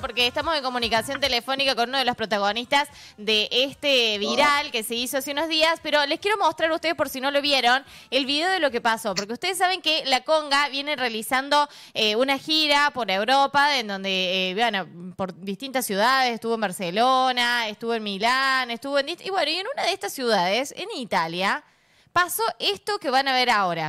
porque estamos en comunicación telefónica con uno de los protagonistas de este viral que se hizo hace unos días, pero les quiero mostrar a ustedes, por si no lo vieron, el video de lo que pasó, porque ustedes saben que la Conga viene realizando eh, una gira por Europa, en donde, eh, bueno, por distintas ciudades, estuvo en Barcelona, estuvo en Milán, estuvo en... Y bueno, y en una de estas ciudades, en Italia, pasó esto que van a ver ahora.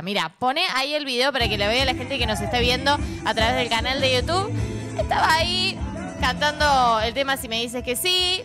Mira, pone ahí el video para que lo vea la gente que nos está viendo a través del canal de YouTube. Estaba ahí cantando el tema Si me dices que sí.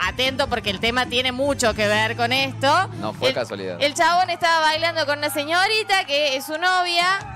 Atento porque el tema tiene mucho que ver con esto. No fue El- casualidad. El chabón estaba bailando con una señorita que es su novia.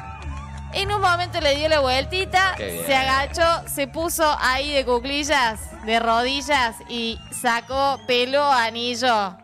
En un momento le dio la vueltita, se agachó, se puso ahí de cuclillas, de rodillas y sacó pelo, anillo.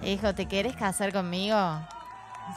Dijo, ¿te quieres casar conmigo?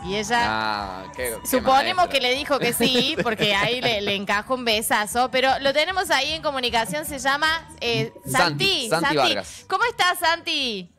Y ella... Ah, qué- qué Suponemos que le dijo que sí, porque ahí le, le encajó un besazo, pero lo tenemos ahí en comunicación, se llama eh, Santi. Santi, Santi Vargas. ¿Cómo estás, Santi?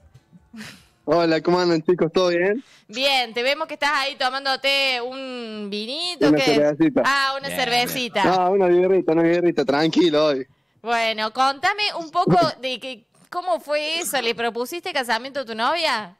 Hola, ¿cómo andan chicos? ¿Todo bien? Bien, te vemos que estás ahí tomándote un vinito. Una ¿qué es? cervecita. Ah, una Bien, cervecita. No, una birrita, una birrita, tranquilo hoy. Bueno, contame un poco de que, cómo fue eso. ¿Le propusiste casamiento a tu novia?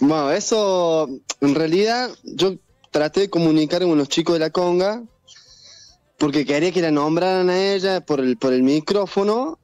Bueno, eso, en realidad, yo traté de comunicar con los chicos de la conga porque quería que la nombraran a ella por el, por el micrófono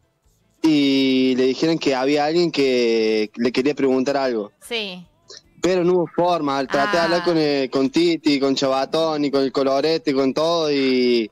y le dijeran que había alguien que le quería preguntar algo. Sí. Pero no hubo forma, traté de Ah. hablar con, eh, con Titi, con Chabatón y con el colorete, con todo y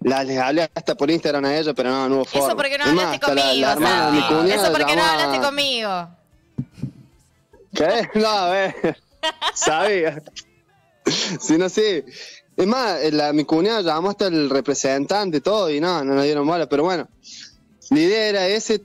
la, les hablé hasta por Instagram a ella, pero no, no hubo forma. Eso porque no hablaste conmigo, la hermana de mi Santi. cuñada Eso porque no hablaste conmigo. No, a ver. Sabía. Si no, sí. Es más, la, mi cuñada llamó hasta el representante y todo y no, no nos dieron bola. Pero bueno, la idea era ese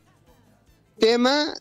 tema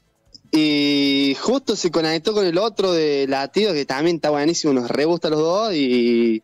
y justo se conectó con el otro de latido que también está buenísimo, nos re gusta los dos y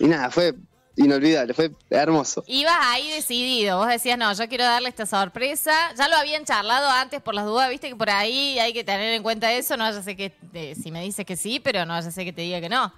nada, fue inolvidable, fue hermoso. Ibas ahí decidido, vos decías, no, yo quiero darle esta sorpresa. Ya lo habían charlado antes por las dudas, viste que por ahí hay que tener en cuenta eso. No, ya sé que si me dices que sí, pero no, ya sé que te diga que no.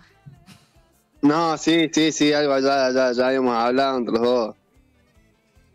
No, sí, sí, sí, algo ya, ya, ya habíamos hablado entre los dos.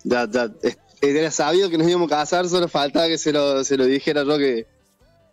Ya, ya, era sabido que nos íbamos a casar, solo faltaba que se lo, se lo dijera yo que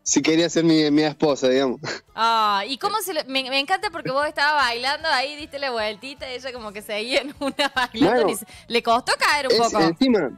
si quería ser mi, mi esposa, digamos. Ah, y cómo se lo- me, me encanta porque vos estabas bailando ahí, diste la vueltita y ella como que seguía en una bailando. Bueno. y le costó caer un Es- poco. encima,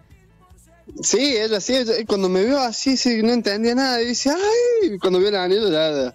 sí, ella sí, ella- cuando me vio así, sí, no entendía nada, y dice, ay, cuando vio el anillo ya,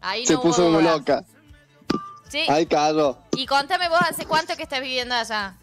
Ahí se no puso como loca. Sí. Ay, Carlos. Y contame vos, ¿hace cuánto que estás viviendo allá?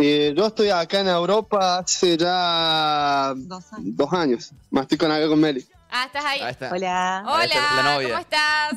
Eh, yo estoy acá en Europa hace ya dos años. Más estoy con acá con Meli. Ah, estás ahí. Ahí está. Hola. Hola, Ahí está la novia. ¿cómo estás?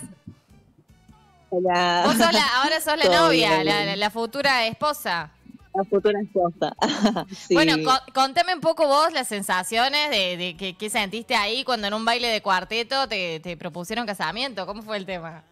Hola. Vos sos la- ahora sos la Todo novia, la, la- la futura esposa. La futura esposa. Sí. Bueno, co- contame un poco vos las sensaciones de, de que, que sentiste ahí cuando en un baile de cuarteto te, te propusieron casamiento. ¿Cómo fue el tema?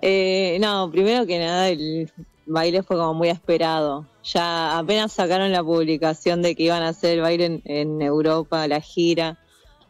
Eh, no, primero que nada, el baile fue como muy esperado. Ya apenas sacaron la publicación de que iban a hacer el baile en, en Europa, la gira.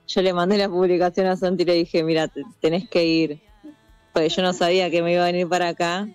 Yo le mandé la publicación a Santi y le dije, mira, te- tenés que ir. Porque yo no sabía que me iba a venir para acá.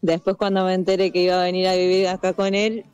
Después cuando me enteré que iba a venir a vivir acá con él,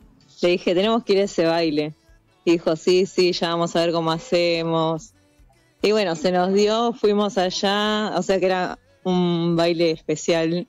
le dije, tenemos que ir a ese baile. Y dijo, sí, sí, ya vamos a ver cómo hacemos. Y bueno, se nos dio, fuimos allá, o sea que era un baile especial.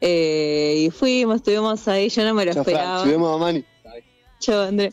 Eh, y fuimos, estuvimos ahí, yo no me lo esperaba. subimos a Mani. Chao, André.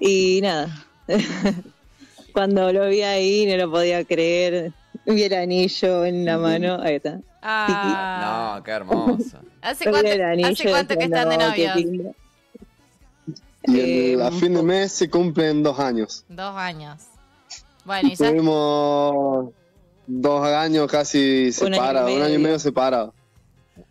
Y nada, cuando lo vi ahí no lo podía creer. Vi el anillo en la mano, ahí está. Ah, No, qué hermoso. ¿Hace cuánto, ¿hace cuánto que están de novios? Y el- Eh, a fin de mes se cumplen dos años. Dos años. Bueno, y ya. Tuvimos dos años casi separados, un año y medio. medio separados.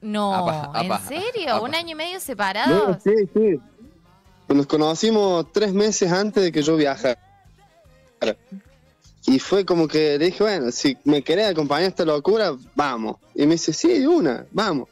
No, Apa, apa, ¿en serio? apa. ¿Un año y medio No, separados? sí, sí. Nos conocimos tres meses antes de que yo viajara. Y fue como que le dije, bueno, si me querés acompañar a esta locura, vamos. Y me dice, sí, una, vamos.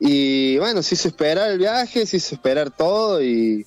Y bueno, se hizo esperar el viaje, se hizo esperar todo y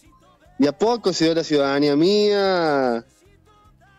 de a poco se dio la ciudadanía mía.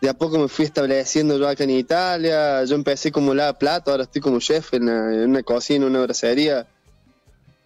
De a poco me fui estableciendo yo acá en Italia. Yo empecé como la plata, ahora estoy como chef en una, en una cocina, en una bracería.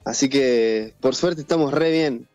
Así que, por suerte, estamos re bien.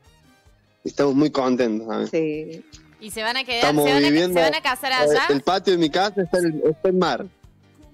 Estamos muy contentos. ¿sabes? Sí. ¿Y se van a quedar? Estamos ¿Se van a, viviendo- ¿Se van a casar allá? El patio de mi casa está el, está el mar.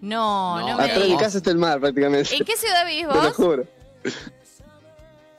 No, no, No, me Atrás de mi casa está el mar, prácticamente. ¿En qué ciudad vivís Te lo vos? juro.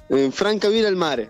En Francavilla el Mare,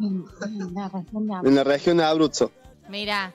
en la región de Abruzzo. Mira.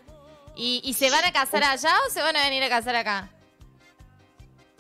¿Y, ¿Y se van a casar allá o se van a venir a casar acá?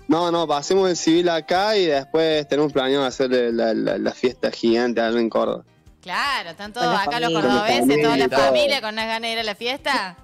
No, no, pasemos el civil acá y después tenemos planeado hacer la, la- la fiesta gigante allá en Córdoba. Claro, están todos acá los cordobeses, toda la familia, con unas ganas de ir a la fiesta.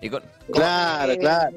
Y con- ¿cómo, Claro, claro.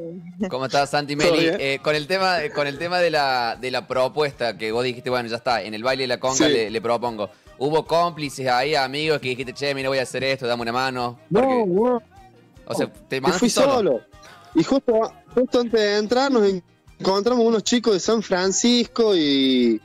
cómo estás, Santi ¿Todo Meli? Eh, con el tema, con el tema de la, de la propuesta que vos dijiste, bueno, ya está, en el baile de la conga Sí. le, le propongo. ¿Hubo cómplices ahí, amigos, que dijiste, che, mira, voy a hacer esto, dame una mano? Porque- No, no, o sea, te mandaste fui solo. solo. Y justo, justo antes de entrar nos encontramos unos chicos de San Francisco y,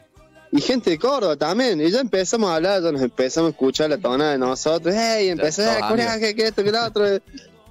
y gente de Córdoba también. Y ya empezamos a hablar, ya nos empezamos a escuchar la tona de nosotros. ¡Ey! Empezó a amigos. que, esto, que lo otro.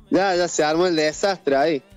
Ya, ya se armó el desastre ahí.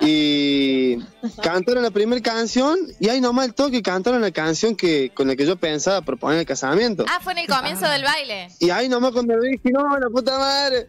Y cantaron la primera canción y ahí nomás el toque cantaron la canción que con la que yo pensaba proponer el casamiento. Ah, fue en el comienzo del baile. Y ahí nomás cuando dije, no, la puta madre,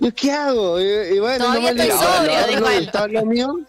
¿yo qué hago? Y, y bueno, Todavía le estoy digo, sobrio, "Ahora dijo no, él". está lo mío.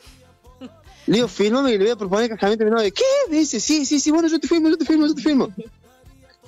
Le digo, fírmame y le voy a proponer el casamiento a mi novia. ¿Qué? Me dice, sí, sí, sí, bueno, yo te firmo, yo te firmo, yo te firmo.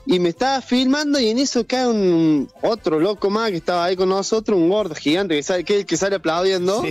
Y me estaba filmando y en eso cae un otro loco más que estaba ahí con nosotros, un gordo gigante que sale, que, es el que sale aplaudiendo.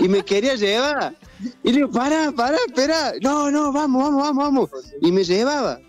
Y me quería llevar. Y le digo, para, para, espera. No, no, vamos, vamos, vamos, vamos. Y me llevaba.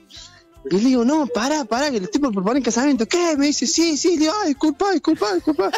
Y le digo, no, para, para, que le estoy por proponer casamiento. ¿Qué? Me dice, sí, sí. Le digo, ay, disculpa, disculpa, disculpa.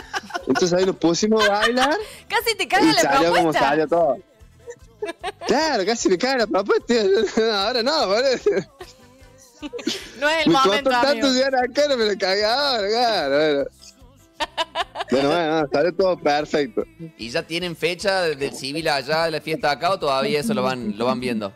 Entonces ahí nos pusimos a bailar Casi te y caga la salió como propuesta. salió todo. Claro, casi me cae la propuesta. Ahora no, boludo. No es el Me momento, amigo. tanto llegar acá, no me lo cagué ahora, claro. Bueno, bueno, bueno, salió todo perfecto. ¿Y ya tienen fecha del civil allá, de la fiesta acá, o todavía eso lo van, lo van viendo?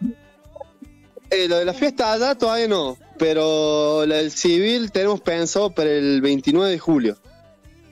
Eh, lo de la fiesta allá todavía no, pero la del civil tenemos pensado para el 29 de julio.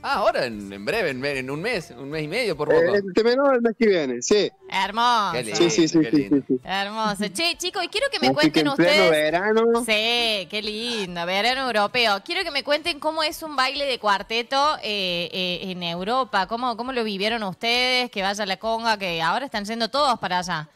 Ah, ahora, en, en breve, en, en un mes, un mes y medio por poco. Eh, este menor el mes que viene, sí. Hermoso. Qué lindo. Sí, sí, sí, qué sí, lindo. sí, sí. Hermoso. Che, chicos, y quiero que me Así que cuenten en pleno ustedes. verano. Sí, qué lindo, verano europeo. Quiero que me cuenten cómo es un baile de cuarteto eh, eh, en Europa, cómo, cómo lo vivieron ustedes, que vaya la conga, que ahora están yendo todos para allá.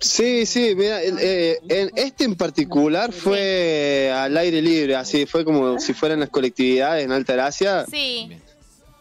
Sí, sí, mira, eh, en este en particular fue al aire libre, así fue como si fueran las colectividades en Alta Gracia, Sí,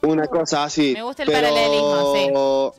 una cosa así. Me gusta el pero paralelismo,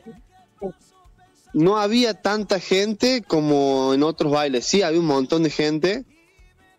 No había tanta gente como en otros bailes, sí, había un montón de gente,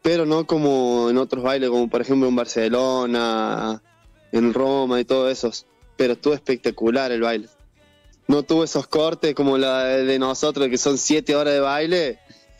pero no como en otros bailes, como por ejemplo en Barcelona, en Roma y todo eso. Pero estuvo espectacular el baile. No tuvo esos cortes como la de nosotros, que son siete horas de baile,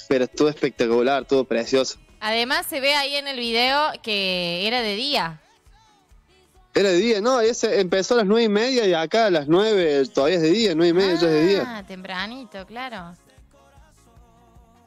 pero estuvo espectacular, estuvo precioso. además se ve ahí en el video que era de día. Era de día, no, ese empezó a las nueve y media y acá a las nueve todavía es de día, nueve y media ya es de día. Ah, tempranito, claro.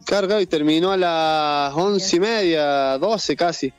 Claro, claro, y terminó a las once y media, doce casi.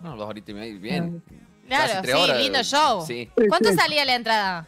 No, dos horitas y media, bien. Claro, Casi tres sí, horas. lindo show. Sí. ¿Cuánto salía la entrada?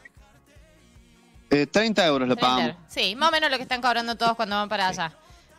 Eh, 30 euros la pagamos. Sí, más o menos lo que están cobrando todos cuando van para allá.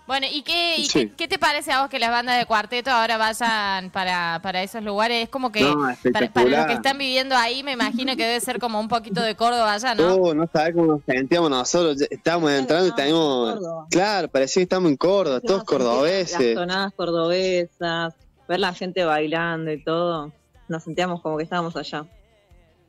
Bueno, ¿y, qué, y Sí. qué, qué te parece a vos que las bandas de cuarteto ahora vayan para, para esos lugares? Es como que No, para, los que están viviendo ahí, me imagino que debe ser como un poquito de Córdoba allá, ¿no? Oh, no sabes cómo nos sentíamos nosotros. ya Estábamos entrando y estábamos en teníamos. Córdoba. Claro, parecía que estábamos en Córdoba, todos Las cordobeses. tonadas cordobesas, ver la gente bailando y todo. Nos sentíamos como que estábamos allá.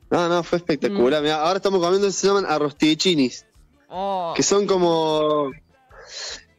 No, no, fue espectacular. Mirá, ahora estamos comiendo, se llaman arrostichinis, Oh, que son como.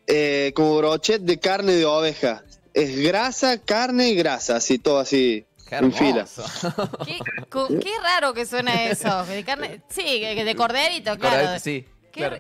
eh, como brochet de carne de oveja. Es grasa, carne y grasa, así, todo así. Qué en fila. qué, raro que suena eso. De carne, sí, que de corderito, claro. Sí, Qué claro.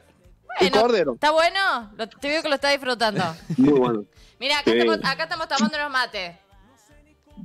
Bueno, cordero. ¿Está bueno? Lo- te veo que lo estás disfrutando. Muy bueno. Mira, acá, Sí. estamos, acá estamos tomando unos mates.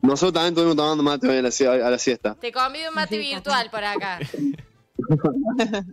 Nosotros también estuvimos tomando mate hoy a la, sie- a la siesta. Te convido un mate virtual por acá.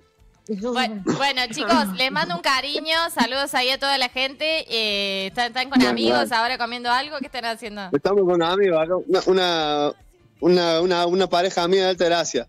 Bueno, bueno, chicos, les mando un cariño, saludos ahí a toda la gente. Eh, ¿están, están con Bueno, amigos ahora comiendo algo? ¿Qué están haciendo? Estamos con amigos acá, una, una, una, una, una pareja amiga de Alta Gracia.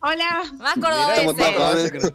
Hola, Más cordobeses.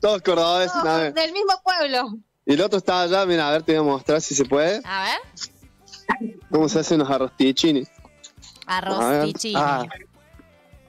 Todos cordobeses, todos del mismo pueblo. Y el otro está allá, mira, a ver, te voy a mostrar si se puede. A ver. ¿Cómo se hacen los arrostichini? Arroz tichini. Ah,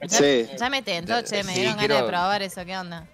Ya, sí. ya me tentó, che, me Sí, dieron quiero- ganas de probar eso, ¿qué onda?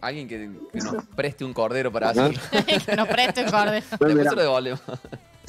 Alguien que, que nos preste un cordero para Ajá. hacerlo. que nos preste un cordero. Después se lo devolvemos.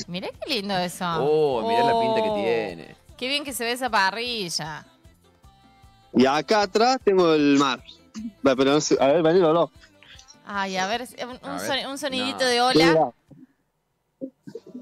Mirá qué lindo eso. Oh, mirá la pinta que Oh, tiene. Qué bien que se ve esa parrilla. Y acá atrás tengo el mar. Pero no sé- a ver, vení, Lolo. Ay, a ver, un, A un ver. soni- un sonidito No. de ola.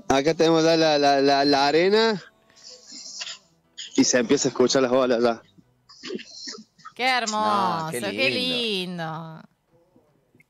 Acá tenemos la, la, la arena. Y se empieza a escuchar las olas ya. Qué hermoso, No, qué qué, lindo.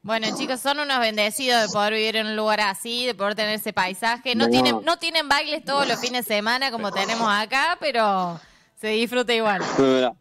Bueno, chicos, son unos bendecidos de poder vivir en un lugar así, de poder tener ese paisaje. No, No. tienen, no tienen bailes todos los fines de semana como tenemos acá, pero se disfruta igual. Mira,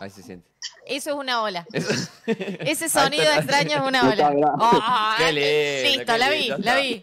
Ahí se siente. Eso es una ola. Eso- Ese sonido extraño es una ola. Oh, Qué lindo, Listo, qué la vi, lindo la vi.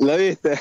¿La viste?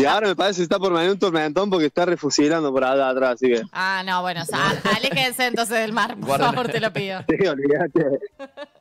Y ahora me parece que está por venir un tormentón porque está refusilando por allá atrás, así que. Ah, no, bueno, o sea, aléjense entonces del mar, por Guarda- favor, te lo pido. Sí, olvídate.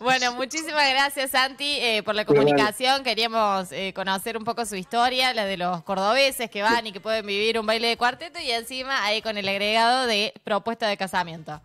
Bueno, muchísimas gracias, Santi, eh, por la comunicación. Queríamos eh, conocer un poco su historia, la de los cordobeses que van y que pueden vivir un baile de cuarteto y encima ahí con el agregado de propuesta de casamiento.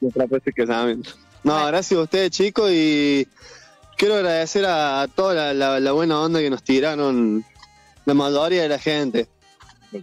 Nuestra propuesta de casamiento. No, Bueno. gracias a ustedes, chicos, y quiero agradecer a toda la, la- la buena onda que nos tiraron la mayoría de la gente. Sí,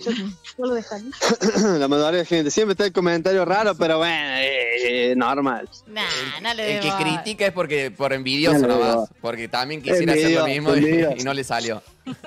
yo, yo lo dejaría. la mayoría de la gente. Siempre está el comentario raro, pero bueno, eh, eh, normal. Nah, no le El que critica es porque por envidioso No nomás. Porque también quisiera hacer lo mismo y, no le salió.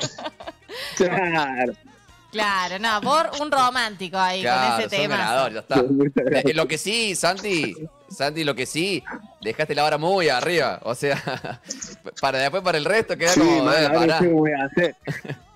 Claro. Claro, no, por un romántico ahí con ese tema. ganador, ya está. Eh, Lo que sí, Santi, Santi, lo que sí, dejaste la vara muy arriba. O sea, para después para el resto queda Sí, como, man, eh, ahora no pará. sé cómo voy a hacer.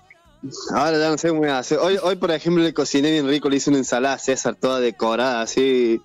Ahora ya no sé cómo voy a hacer. Hoy, hoy, por ejemplo, le cociné bien rico, le hice una ensalada a César toda decorada, así,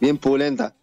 bien pulenta.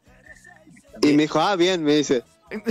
Y me dijo, ah, bien, me dice.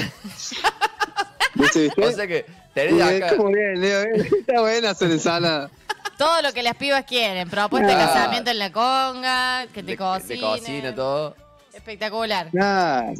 Dice, ¿viste? O sea que tenés acá. ¿Cómo bien, Leo? Está buena esa ensalada. Todo lo que las pibas quieren. Propuesta de Claro. casamiento en la conga, que te de- cocine. de cocina, todo. Espectacular. Claro.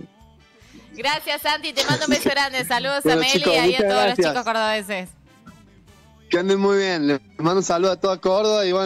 Gracias, Santi. Te mando un beso grande. Saludos a Meli chicos, y ahí a todos los chicos cordobeses. Que anden muy bien. Les mando un saludo a toda Córdoba y bueno.